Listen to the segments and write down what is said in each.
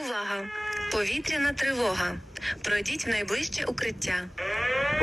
Увага! Повітряна тривога. Пройдіть в найближче укриття.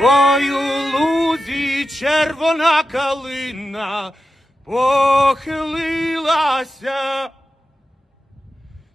Ой, у лузі червона калина похилилася.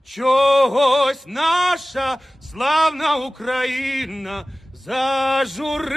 Чогось наша славна Україна зажурилася,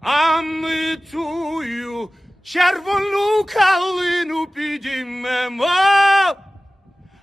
а ми тую червону калину підіймемо.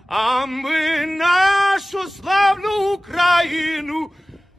А ми нашу славну Україну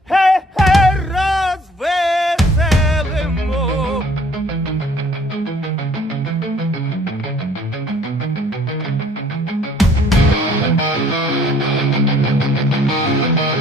ге-ге розвеселимо.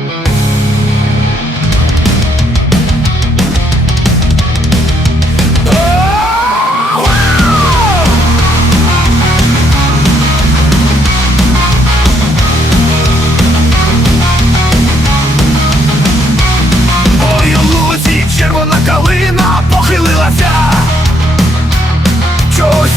Ой,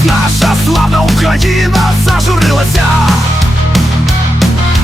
наша славна Україна зажурилася.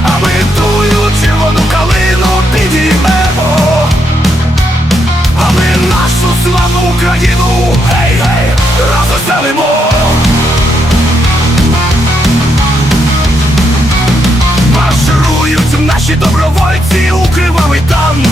А ми тую червону калину підіймемо. А ми нашу славну Україну гей, гей, розвеселимо. Марширують наші добровольці у кривавий танк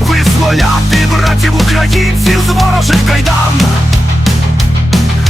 Визволяти братів українців з ворожих кайдан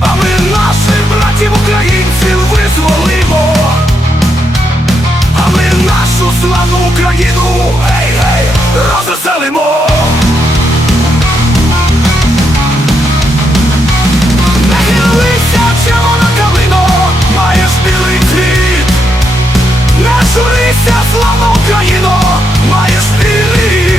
А ми наших братів українців визволимо. А ми нашу славну Україну гей, гей, розвеселимо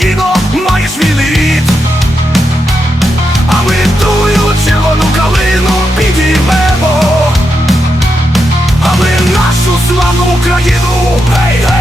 славна маєш вільний А ми тую червону калину підіймемо. А ми нашу славну Україну. Гей, гей,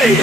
Hey!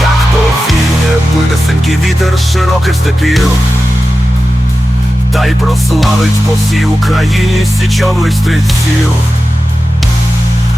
Як повіє винесенький вітер широких степів та й прославить по всій Україні січових стрільців.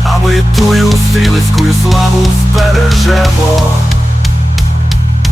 А ми тую стрілецьку славу збережемо.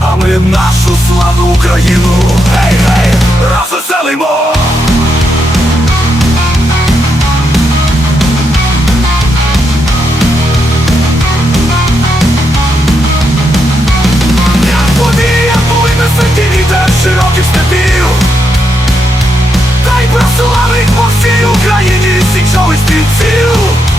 А ми нашу славну Україну гей, гей, розвеселимо.